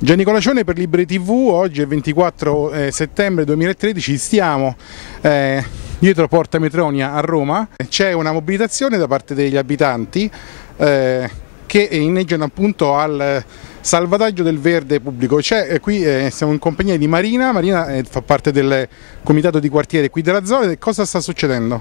Gianni Colacione per Libri TV, oggi è 24 eh, settembre 2013, stiamo eh, dietro Porta Metronia a Roma, c'è una mobilitazione da parte degli abitanti eh, che inneggiano appunto al salvataggio del verde pubblico. Eh, qui eh, siamo in compagnia di Marina, Marina eh, fa parte del comitato di quartiere qui della zona, cosa sta succedendo?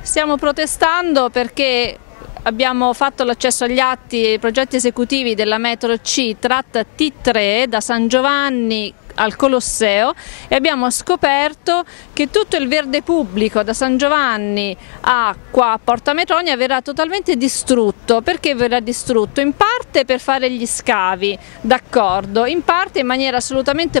Stiamo protestando perché abbiamo fatto l'accesso agli atti e ai progetti esecutivi della metro C tratta T3 da San Giovanni al Colosseo e abbiamo scoperto che tutto il verde pubblico da San Giovanni a qua a Porta Metronia verrà totalmente distrutto. Perché verrà distrutto? In parte per fare gli scavi, d'accordo, in parte in maniera assolutamente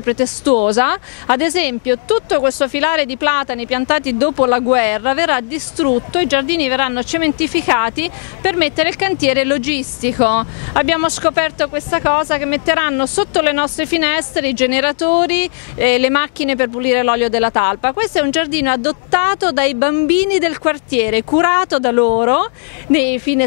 pretestuosa, ad esempio tutto questo filare di platani piantati dopo la guerra verrà distrutto, i giardini verranno cementificati per mettere il cantiere logistico. Abbiamo scoperto questa cosa che metteranno sotto le nostre finestre i generatori aspersori, eh, le macchine per pulire l'olio della talpa. Questo è un giardino adottato dai bambini del quartiere, curato da loro nei fine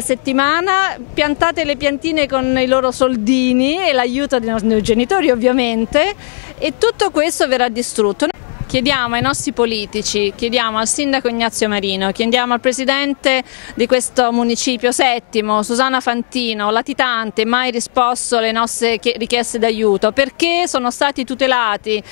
settimana, piantate le piantine con i loro soldini e l'aiuto dei nostri genitori ovviamente e tutto questo verrà distrutto. Chiediamo ai nostri politici, chiediamo al sindaco Ignazio Marino, chiediamo al presidente di questo municipio settimo, Susana Fantino, latitante, mai risposto alle nostre richieste d'aiuto, perché sono stati tutelati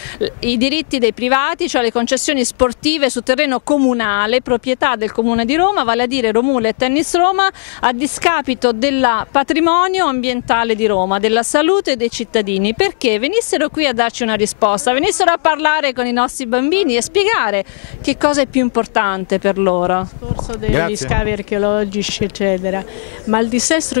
i diritti dei privati, cioè le concessioni sportive su terreno comunale, proprietà del Comune di Roma, vale a dire Romule e Tennis Roma, a discapito del patrimonio ambientale di Roma, della salute dei cittadini, perché venissero qui a darci una risposta, venissero a parlare con i nostri bambini e spiegare che cosa è più importante per loro. Il discorso degli Grazie. scavi archeologici eccetera, ma al dissesto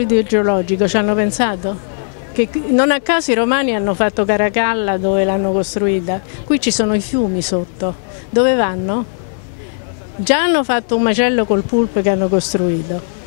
idrogeologico ci hanno pensato? Che non a caso i romani hanno fatto Caracalla dove l'hanno costruita, qui ci sono i fiumi sotto, dove vanno? Già hanno fatto un macello col pulpo che hanno costruito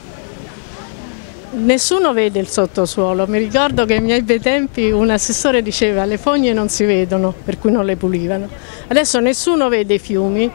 Nessuno vede il sottosuolo, mi ricordo che ai miei bei tempi un assessore diceva le fogne non si vedono, per cui non le pulivano. Adesso nessuno vede i fiumi,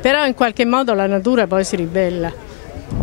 però in qualche modo la natura poi si ribella.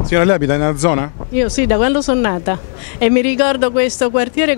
Signora, lei abita nella zona? Io sì, da quando sono nata e mi ricordo questo quartiere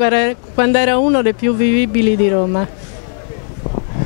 quando era uno dei più vivibili di Roma.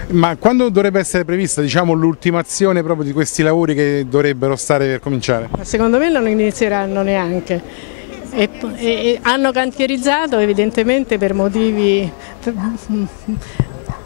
Ma quando dovrebbe essere prevista diciamo, l'ultimazione proprio di questi lavori che dovrebbero stare per cominciare? Secondo me non inizieranno neanche e, e hanno cantierizzato evidentemente per motivi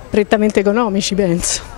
prettamente economici penso.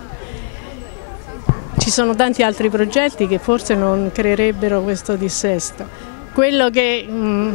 Ci sono tanti altri progetti che forse non creerebbero questo dissesto. Quello che mh, mm,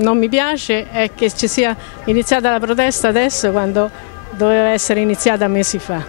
non mi piace è che ci sia iniziata la protesta adesso quando doveva essere iniziata mesi fa.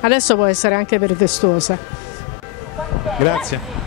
Adesso può essere anche pretestuosa. Grazie.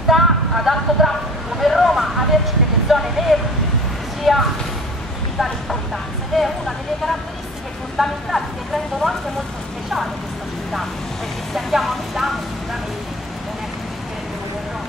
Città ad alto traffico per Roma averci delle zone verdi sia di vitale importanza ed è una delle caratteristiche fondamentali che rendono anche molto speciale questa città, perché se andiamo a Milano sicuramente non è così come Roma.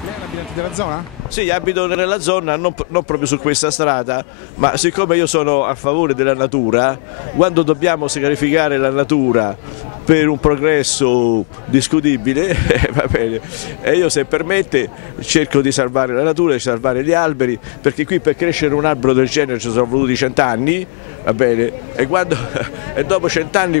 Quindi abiti della zona? Sì, abito nella zona, non, non, proprio su questa strada, ma siccome io sono a favore della natura, quando dobbiamo sacrificare la natura per un progresso discutibile, eh, va bene, e io se permette cerco di salvare la natura, di salvare gli alberi, perché qui per crescere un albero del genere ci sono voluti cent'anni, va bene, e, quando, e dopo cent'anni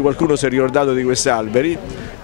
qualcuno si è ricordato di questi alberi,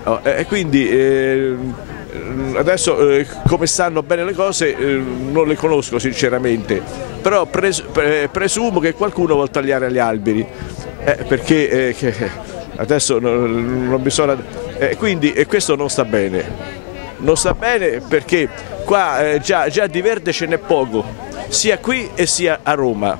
oh, e quindi... Eh, adesso eh, come stanno bene le cose eh, non le conosco sinceramente, però pres presumo che qualcuno vuole tagliare gli alberi, eh, perché eh, adesso non, non bisogna... Eh, quindi questo non sta bene, non sta bene perché qua già, già, di verde ce n'è poco, sia qui e sia a Roma,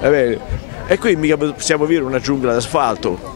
e qui mica possiamo vivere una giungla d'asfalto.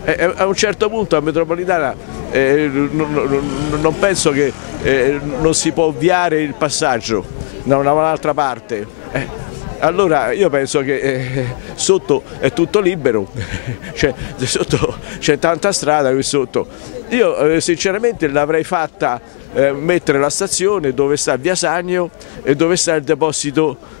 A un certo punto la metropolitana eh, non, non, penso che eh, non si può ovviare il passaggio da una all'altra parte. Eh, allora io penso che eh, sotto è tutto libero, cioè, sotto c'è tanta strada qui sotto. Io eh, sinceramente l'avrei fatta eh, mettere la stazione dove sta Via Sagno e dove sta il deposito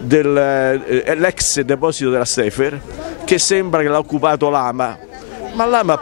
l'ex deposito della Stefer che sembra che l'ha occupato l'Ama ma l'ama...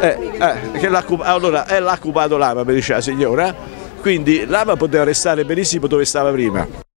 Eh, eh, allora è l'ha occupato l'ama, mi dice la signora, quindi l'ama poteva restare benissimo dove stava prima.